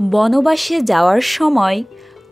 বনবাসে যাওয়ার সময়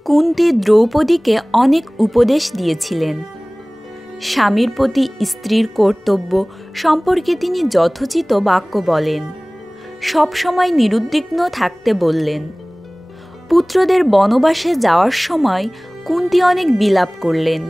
কুন্তি দ্রৌপদীকে অনেক উপদেশ দিয়েছিলেন। স্বামীর প্রতি স্ত্রীর কর্তব্য সম্পর্কে তিনি যথোচিত বাক্য বলেন। সবসময় নিরুদ্বিগ্ন থাকতে বললেন। পুত্রদের বনবাসে যাওয়ার সময় কুন্তি অনেক বিলাপ করলেন।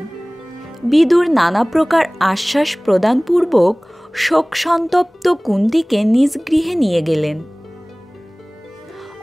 বিদুর নানা প্রকার আশ্বাস প্রদানপূর্বক শোকসন্তপ্ত কুন্তিকে নিজ গৃহে নিয়ে গেলেন।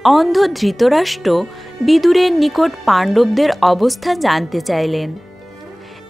অন্ধ ধৃতরাষ্ট্র বিদুরের নিকট পাণ্ডবদের অবস্থা জানতে চাইলেন।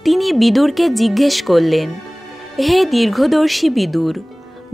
তিনি বিদুরকে জিজ্ঞেস করলেন, হে দীর্ঘদর্শী বিদুর,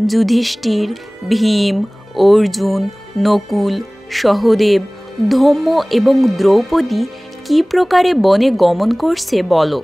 যুধিষ্ঠির, ভীম, অর্জুন, নকুল, সহদেব ধম্ম এবং দ্রৌপদী কি প্রকারে বনে গমন করছে বলো?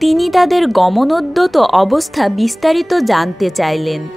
তিনি তাদের গমনোদ্যত অবস্থা বিস্তারিত জানতে চাইলেন।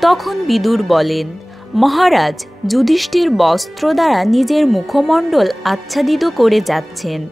তখন বিদুর বলেন মহারাজ যুধিষ্ঠির বস্ত্র দ্বারা নিজের মুখমণ্ডল আচ্ছাদিত করে যাচ্ছেন।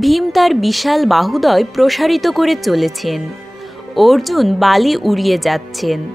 ভীম তার বিশাল বাহুদয় প্রসারিত করে চলেছেন। অর্জুন বালি উড়িয়ে যাচ্ছেন।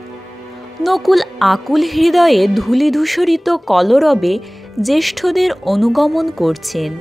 নকুল আকুল হৃদয়ে ধূলিধূসরিত কলরবে জ্যেষ্ঠদের অনুগমন করছেন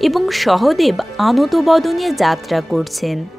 এবং সহদেব আনতবদনে যাত্রা করছেন।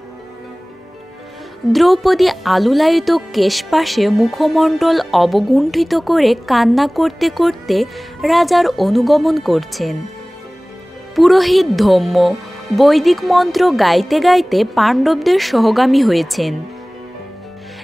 দ্রৌপদী আলুলায়িত কেশপাশে মুখমণ্ডল অবগুণ্ঠিত করে কান্না করতে করতে রাজার অনুগমন করছেন। পুরোহিত ধম্ম, বৈদিক মন্ত্র গাইতে গাইতে পাণ্ডবদের সহগামী হয়েছেন।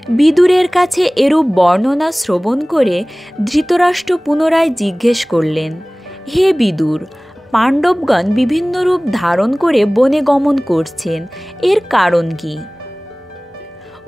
বিদুরের কাছে এরূপ বর্ণনা শ্রবণ করে ধৃতরাষ্ট্র পুনরায় জিজ্ঞেস করলেন, হে বিদুর, পাণ্ডবগণ বিভিন্ন রূপ ধারণ করে বনে গমন করছেন, এর কারণ কি?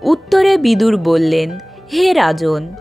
উত্তরে বিদুর বললেন, হে রাজন,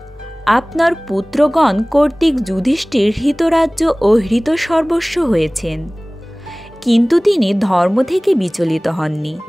আপনার পুত্রগণ কর্তৃক যুধিষ্ঠির হৃতরাজ্য ও হৃত সর্বস্ব হয়েছেন। কিন্তু তিনি ধর্ম থেকে বিচলিত হননি।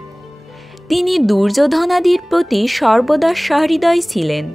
তিনি দুর্যোধনাদির প্রতি সর্বদা সহৃদয় ছিলেন।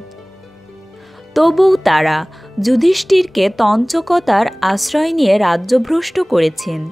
তবুও তারা যুধিষ্ঠিরকে তঞ্চকতার আশ্রয় নিয়ে রাজ্যভ্রষ্ট করেছেন।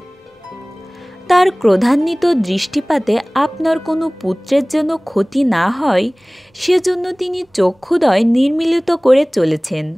তার ক্রোধান্বিত দৃষ্টিপাতে আপনার কোনো পুত্রের যেন ক্ষতি না হয়, সেজন্য তিনি চক্ষুদয় নির্মিলিত করে চলেছেন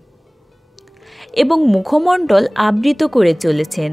এবং মুখমণ্ডল আবৃত করে চলেছেন।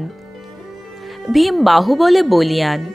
ভীম বাহুবলে বলিয়ান,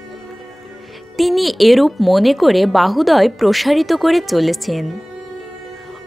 তিনি এরূপ মনে করে বাহুদয় প্রসারিত করে চলেছেন।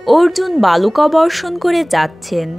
অর্জুন বালুকা বর্ষণ করে যাচ্ছেন,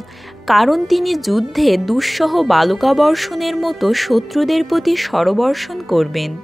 কারণ তিনি যুদ্ধে দুঃসহ বালুকা বর্ষণের মতো শত্রুদের প্রতি সরবর্ষণ করবেন।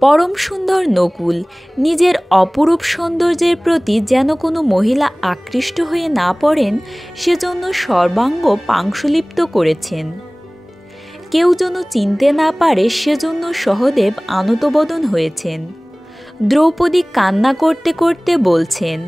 পরম সুন্দর নকুল, নিজের অপরূপ সৌন্দর্যের প্রতি যেন কোনো মহিলা আকৃষ্ট হয়ে না পড়েন, সেজন্য সর্বাঙ্গ পাংশুলিপ্ত করেছেন। কেউ যেন চিনতে না পারে, সেজন্য সহদেব আনতবদন হয়েছেন। দ্রৌপদী কান্না করতে করতে বলছেন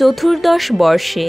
চতুর্দশ বর্ষে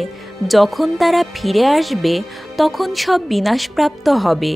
যখন তারা ফিরে আসবে, তখন সব বিনাশপ্রাপ্ত হবে।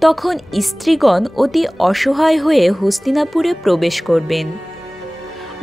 তখন স্ত্রীগণ অতি অসহায় হয়ে হস্তিনাপুরে প্রবেশ করবেন।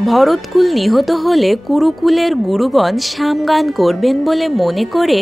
ভরতকুল নিহত হলে কুরুকুলের গুরুগণ সামগান করবেন বলে মনে করে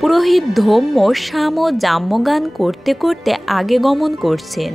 পুরোহিত ধম্ম সাম ও জাম্যগান করতে করতে আগে গমন করছেন।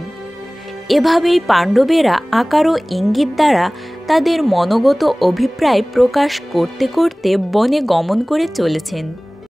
এভাবেই পাণ্ডবেরা আকার ও ইঙ্গিত দ্বারা তাদের মনোগত অভিপ্রায় প্রকাশ করতে করতে বনে গমন করে চলেছেন।